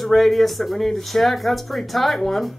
radius that we need to check. That's a pretty tight one.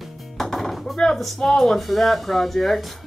We'll grab the small one for that project.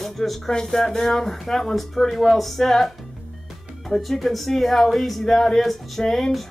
We'll just crank that down. That one's pretty well set. But you can see how easy that is to change.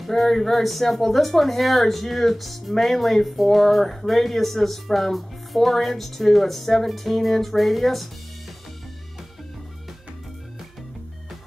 Very, very simple. This one here is used mainly for radiuses from 4 inch to a 17 inch radius.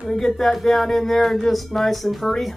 We get that down in there just nice and pretty.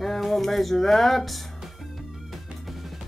And we'll measure that.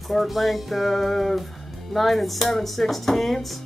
Chord length of 9 and 7 sixteenths.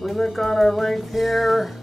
We look on our length here.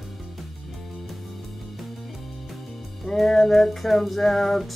And that comes out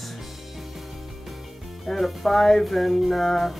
at a 5 and uh,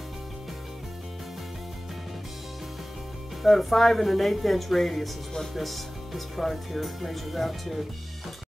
about a 5 and an eighth inch radius is what this, this product here measures out to.